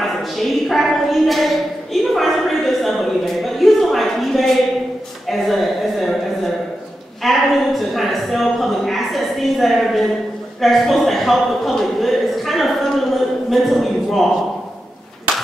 find some shady crap on eBay. You can find some pretty good stuff on eBay, but using like eBay as a as a as a avenue to kind of sell public assets, things that have been that are supposed to help the public good, is kind of fundamentally wrong.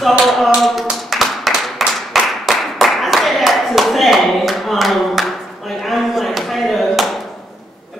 So um, I say that to say, um, like I'm like kind of,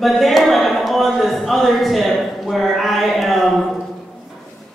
but then like I'm on this other tip where I am,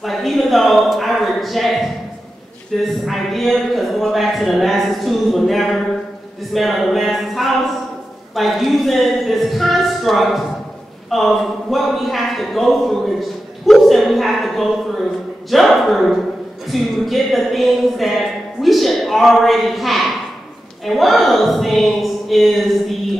like even though I reject this idea because going back to the master's tools will never dismantle the master's house, by using this construct of what we have to go through hoops that we have to go through, jump through to get the things that we should already have. And one of those things is the,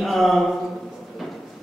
um,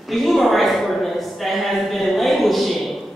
the human rights ordinance that has been languishing.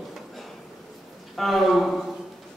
Um,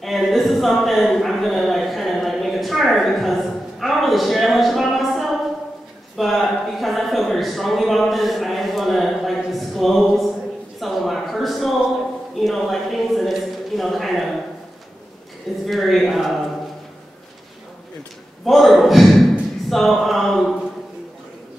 and this is something I'm gonna like kind of like make a turn because I don't really share that much about myself, but because I feel very strongly about this, I am gonna like disclose some of my personal, you know, like things, and it's, you know, kind of, it's very um, vulnerable. so, um,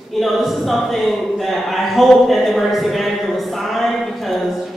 you know, this is something that I hope that the emergency manager will sign because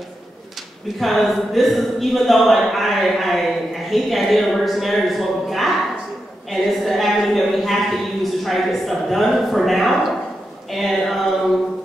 because this is even though like I, I, I hate the idea of emergency manager is what we got, and it's the avenue that we have to use to try to get stuff done for now. And um,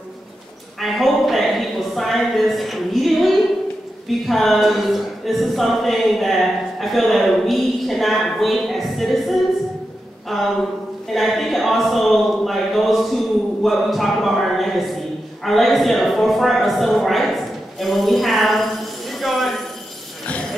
I hope that will sign this immediately because this is something that I feel that we cannot wait as citizens. Um, and I think it also like goes to what we talk about our legacy. Our legacy at the forefront of civil rights. And when we have Keep going.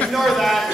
Ignore that.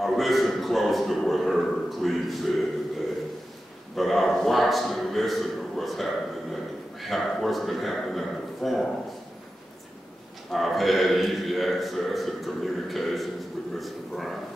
I listened close to what Herbert Cleve said today, but I watched and listened to what's happening at the, ha- what's been happening at the forums. I've had easy access and communications with Mr. Brown.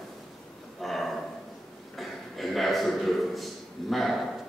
Um, and that's a different matter.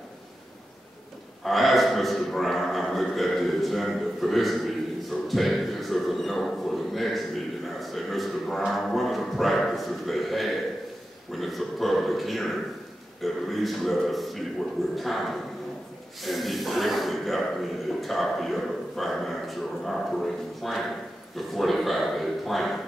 I asked Mr. Brown, I looked at the agenda for this meeting, so take this as a note for the next meeting. I said, Mr. Brown, one of the practices they had when it's a public hearing, at least let us see what we're commenting on. And he quickly got me a copy of the financial and operating plan, the forty-five day plan.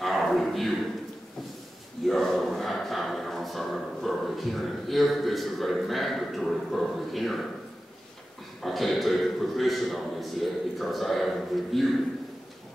I'll review it. Yeah, when I comment on some public hearing, if this is a mandatory public hearing, I can't take a position on this yet because I haven't reviewed.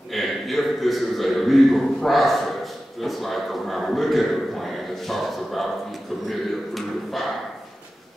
And if this is a legal process, just like when I look at the plan, it talks about the committee of three to five.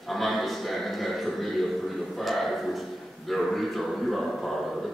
I'm understanding that committee of three to five, which Del Rico, you are a part of it,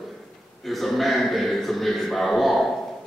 is a mandated committee by law.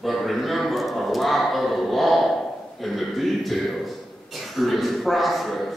But remember, a lot of the law and the details through this process,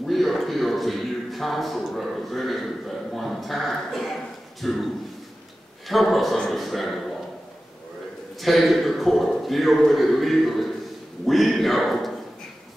we appeal to you council representatives at one time to help us understand the law. Take it to court, deal with it legally. We know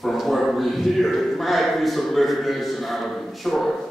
from what we hear, it might be some litigation out of Detroit.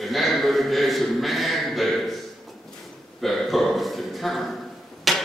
And that litigation mandates that public can come.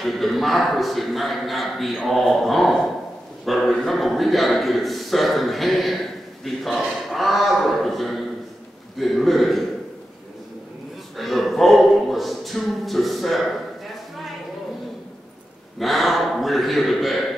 the democracy might not be all gone, but remember, we gotta get it secondhand because our representatives didn't litigate. The vote was two to seven. That's right. Now, we're here today.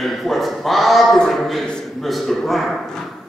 And what's bothering this, Mr. Brown,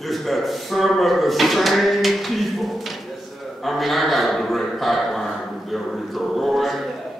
is that some of the same people, yes, I mean, I got a direct pipeline with Del Rico Roy,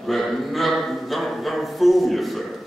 but nothing, don't, don't fool yourself.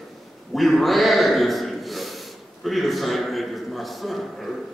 We ran against each other, but he's the same age as my son, Eric.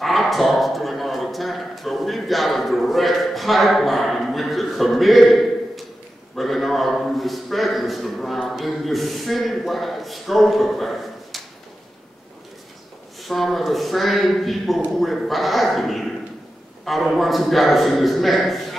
I talk to him all the time. So we've got a direct pipeline with the committee, but in all due respect, Mr. Brown, in this citywide scope of some of the same people who advise you are the ones who got us in this mess.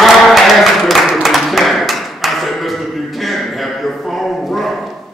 I asked Mr. Buchanan, I said, Mr. Buchanan, have your phone rung?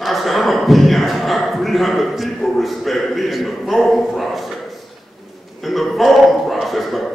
I said, I'm a peon, I three hundred people respect me in the voting process. In the voting process,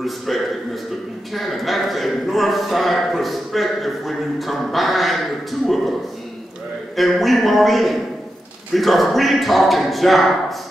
respected Mr. Buchanan. That's a north side perspective when you combine the two of us. Mm, and we want in, because we talking jobs.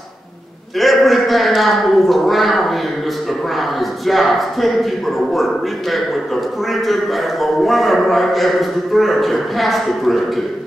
Everything I move around in, Mr. Brown, is jobs, putting people to work. We met with the preachers, like, well, one of them right there, Mr. Threlkit, Pastor Threlkit.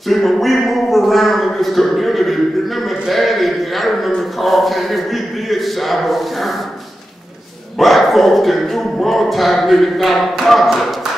See, when we move around in this community, remember Daddy, I remember Carl came in, we did Shiloh County. Black folks can do multi-million dollar projects.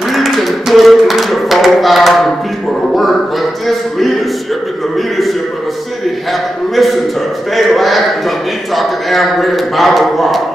We can put three to four thousand people to work, but this leadership and the leadership of the city haven't listened to us. They laugh because we talking Amway and bottled water.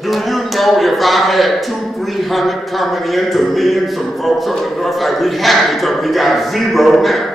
Do you know if I had two, three hundred coming in to me and some folks on the north side, we happy because we got zero now.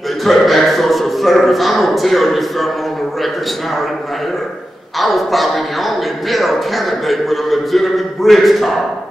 They cut back social service. I'm gonna tell you something on the record now right here. I was probably the only mayor candidate with a legitimate bridge card.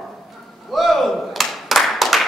Whoa!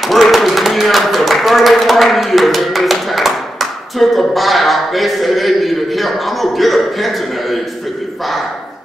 Worked with GM for 31 years in this town. Took a buyout, they say they needed help. I'm gonna get a pension at age 55.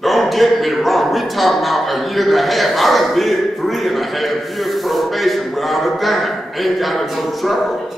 Don't get me wrong, we talking about a year and a half. I done did three and a half years probation without a dime. Ain't got no trouble.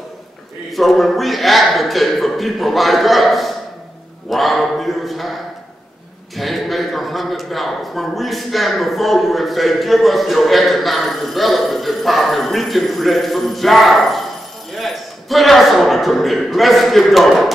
So when we advocate for people like us, water bills high, make hundred dollars. When we stand before you and say, give us your economic development department, we can create some jobs. Yes. Put us on the committee. Let's get going.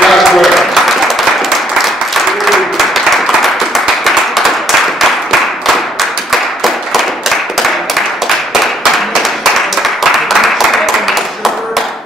God bless.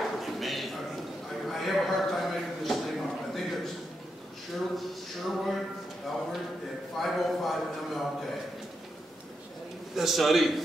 I, I have a hard time making this name up. I think it's Sher, Sherwood, Albert, at five oh five MLK. That's Shadi.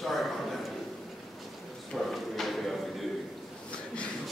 Sorry about that.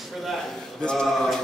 For that. Uh,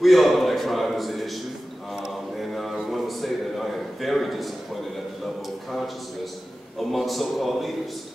We all know that crime is an issue, um, and I want to say that I am very disappointed at the level of consciousness among so-called leaders.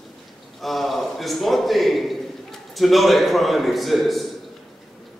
Uh, It's one thing to know that crime exists,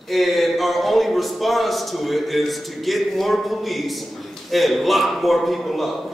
and our only response to it is to get more police and lock more people up.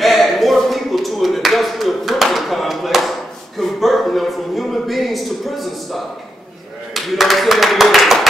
Add more people to an industrial prison complex, converting them from human beings to prison stock. You know what I'm saying?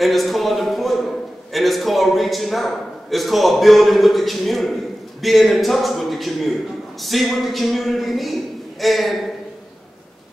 And it's called employment, and it's called reaching out. It's called building with the community, being in touch with the community, see what the community need. And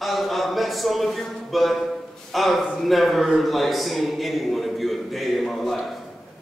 I've, I've met some of you, but I've never like seen any one of you a day in my life.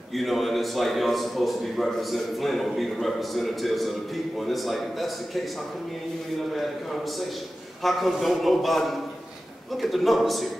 You know, and it's like y'all supposed to be representing Flint or be the representatives of the people. And it's like, if that's the case, how come me and you ain't never had a conversation? How come don't nobody, look at the numbers here.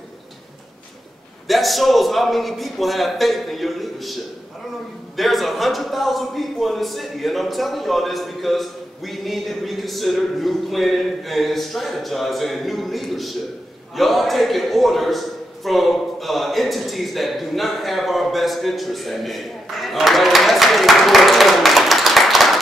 That shows how many people have faith in your leadership. I don't know you. There's a hundred thousand people in the city, and I'm telling y'all this because we need to reconsider new planning and strategizing and new leadership. Y'all taking orders from uh, entities that do not have our best interests at hand. All right, and that's what the board telling you.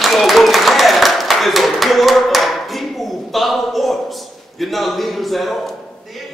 So what we have is a board of people who follow orders. You're not leaders at all.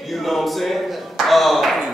You know what I'm saying? Uh,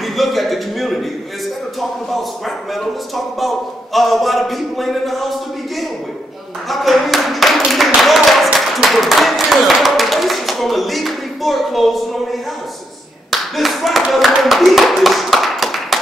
we look at the community, instead of talking about scrap metal, let's talk about uh, why the people ain't in the house to begin with. How come we implement laws to prevent from illegally foreclosing on their houses? This won't be an issue.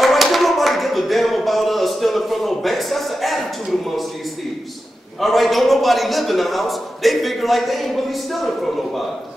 All right, don't nobody give a damn about uh, stealing from no banks. That's the attitude amongst these thieves. All right, don't nobody live in the house. They figure like they ain't really stealing from nobody.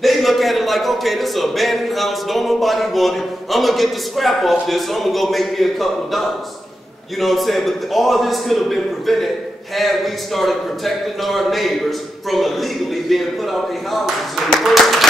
They look at it like, okay, this is an abandoned house, don't nobody want it. I'm gonna get the scrap off this, I'm gonna go make me a couple of dollars. You know what I'm saying? But all this could have been prevented had we started protecting our neighbors from illegally being put out their houses in the first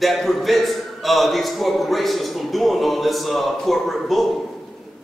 that prevents uh, these corporations from doing all this uh, corporate bullying.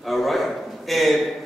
All right? And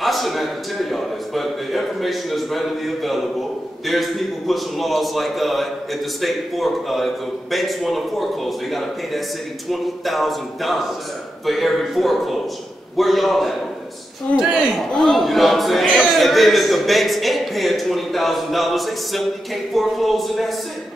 I shouldn't have to tell y'all this, but the information is readily available. There's people pushing laws like uh, if the state for, uh, if the banks want to foreclose, they got to pay that city twenty thousand dollars for every foreclosure. Where y'all at on this? Damn! You know what I'm saying? And then if the banks ain't paying twenty thousand dollars, they simply can't foreclose in that city.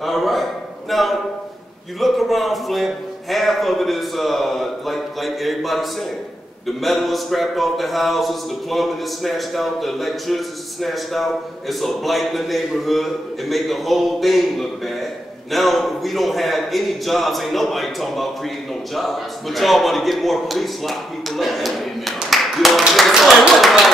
All right. Now, you look around Flint. Half of it is uh, like like everybody's saying. The metal is scrapped off the houses. The plumbing is snatched out. The electricity is snatched out. It's a blight in the neighborhood. It make the whole thing look bad. Now we don't have any jobs. Ain't nobody talking about creating no jobs. But y'all want to get more police, lock people up. You know what I'm saying? So I feel like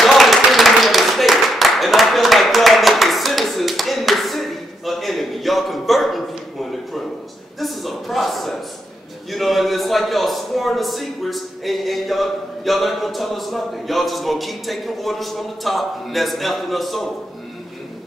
y'all are enemy of the state. And I feel like y'all making citizens in the city an enemy. Y'all converting people into criminals. This is a process. You know, and it's like y'all sworn the secrets and, and y'all y'all not gonna tell us nothing. Y'all just gonna keep taking orders from the top and that's effing us over.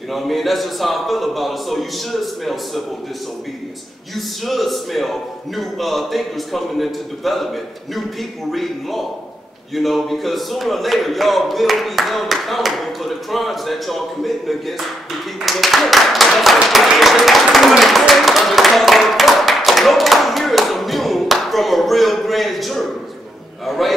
You know what I mean? That's just how I feel about it. So you should smell civil disobedience. You should smell new uh, thinkers coming into development, new people reading law. You know, because sooner or later, y'all will be held accountable for the crimes that y'all committing against the people of Flint.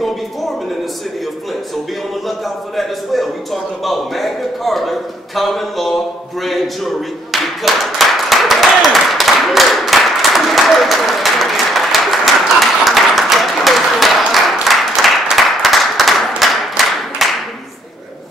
We're gonna be forming in the city of Flint. So be on the lookout for that as well. We talking about Magna Carta, common law, grand jury, because.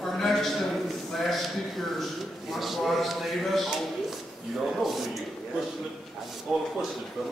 Our next and last speaker is Francois Davis. You don't know, do you? Question, all the questions, brother.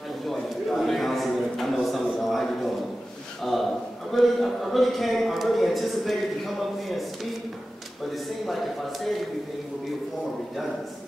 How you doing? Uh, Councilman, I know some of y'all, how you doing? Uh, I really, I really came, I really anticipated to come up here and speak, but it seemed like if I said anything, it would be a form of redundancy.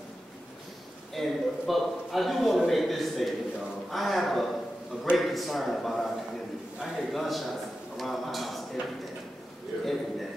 And, but I do want to make this statement, though. I have a, a great concern about our community. I hear gunshots around my house every day, every day.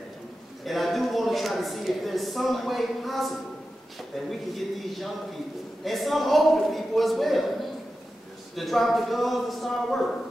And I do want to try to see if there's some way possible that we can get these young people, and some older people as well, to drop the guns and start work.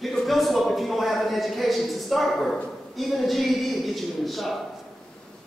Pick a pencil up if you don't have an education to start work. Even a GED will get you in the shop.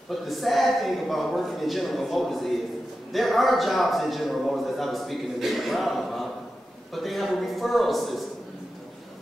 But the sad thing about working in General Motors is there are jobs in General Motors, as I was speaking to Mr. Brown about, but they have a referral system.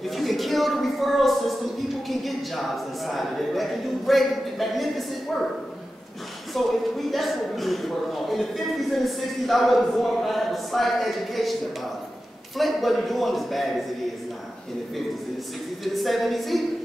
If you can kill the referral system, people can get jobs inside of there that can do great, magnificent work. So if we, that's what we need to work on. In the fifties and the sixties, I wasn't born, but I have a slight education about. Flint wasn't doing as bad as it is now in the fifties, in the sixties, in the seventies either.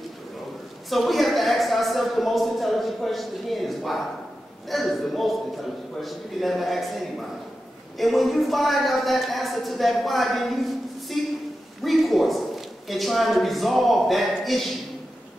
So we have to ask ourselves the most intelligent question again is why? That is the most intelligent question you can ever ask anybody. And when you find out that answer to that why, then you seek recourse in trying to resolve that issue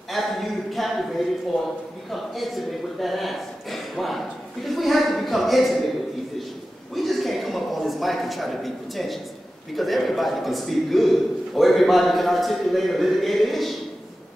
after you've captivated or become intimate with that answer. Why? Because we have to become intimate with these issues. We just can't come up on this mic and try to be pretentious. Because everybody can speak good, or everybody can articulate a litigated issue.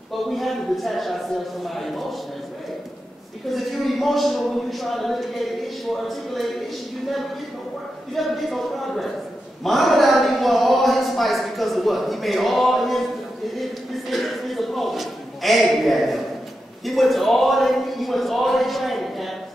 But we have to detach ourselves from our emotions, right? Because if you're emotional when you're trying to litigate an issue or articulate an issue, you never get no work. You never get no progress. Muhammad Ali won all his fights because of what? He made all his his, his, his, his opponents angry at him. He went to all their he went to all their training camps,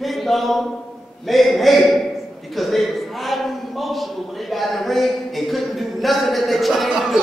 picked on them, made them hate because they was highly emotional when they got in the ring and couldn't do nothing that they tried to do.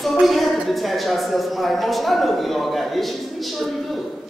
So we have to detach ourselves from our emotion. I know we all got issues. We sure we do.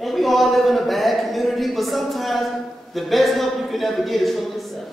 And we all live in a bad community, but sometimes the best help you can ever get is from yourself.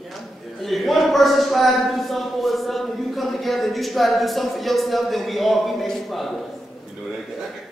Yeah. And if one person's trying to do something for itself, and you come together and you try to do something for yourself, then we all, we make progress. You know that guy?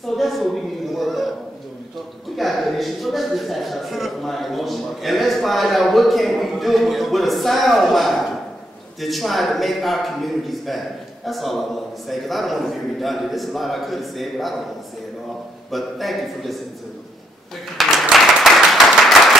So that's what we need to work on. We got good issues, so let's detach ourselves from our emotions. And let's find out what can we do with a sound mind to try to make our communities better. That's all I wanted to say, because I don't want to be redundant. There's a lot I could have said, but I don't want to say it all. But thank you for listening to me. Thank you. very much.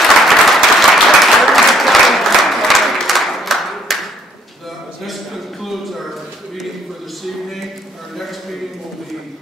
The- This concludes our meeting for this evening. Our next meeting will be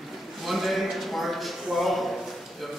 Monday, March 12th at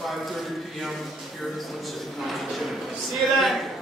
5:30 PM here at the Flint City Council. See you then.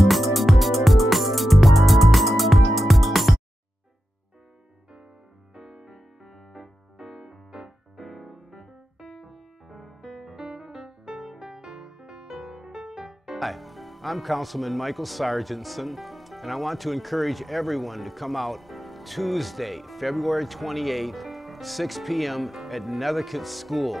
Councilman Michael Sargentson, and I want to encourage everyone to come out Tuesday, February 28th, 6 p.m. at Neithercut School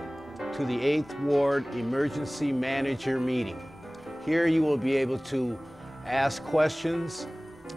to the 8th Ward Emergency Manager Meeting. Here you will be able to ask questions,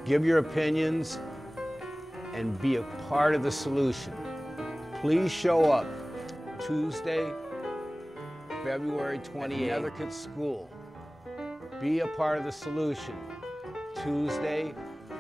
give your opinions, and be a part of the solution. Please show up Tuesday, February 28th, Neithercut School. Be a part of the solution. Tuesday,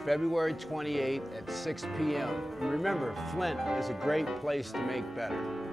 February 28th at 6 p.m. And remember, Flint is a great place to make better.